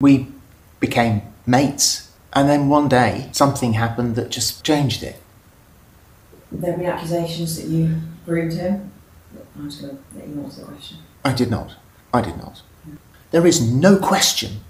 We became mates, and then one day something happened that just changed it. There have accusations that you groomed him. I'm just going to let you answer the question. I did not. I did not. There is no question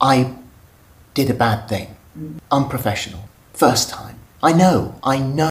I did a bad thing. Mm. Unprofessional. First time. I know. I know.